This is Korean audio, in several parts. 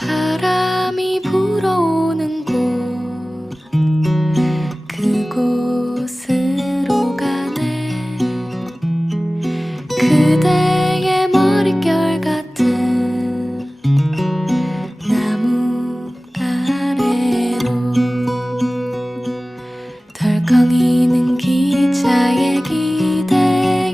Bye.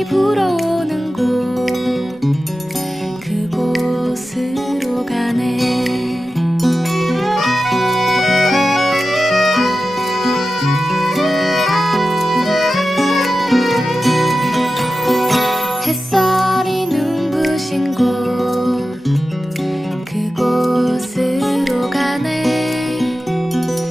바람이 불어오는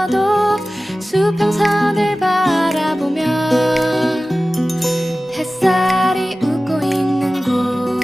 있어도 수평선을 바라보며 햇살이 웃고 있는 곳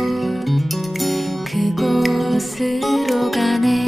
그곳으로 가네.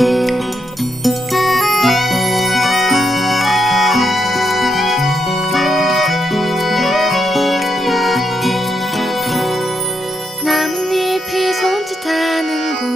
나뭇잎이 손짓하는 곳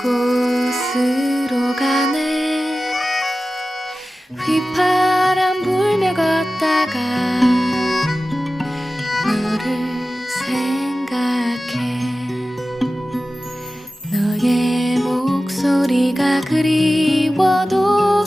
그곳으로 가네. 너의 목소리가 그리워도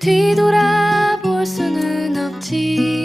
뒤돌아볼 수는 없지.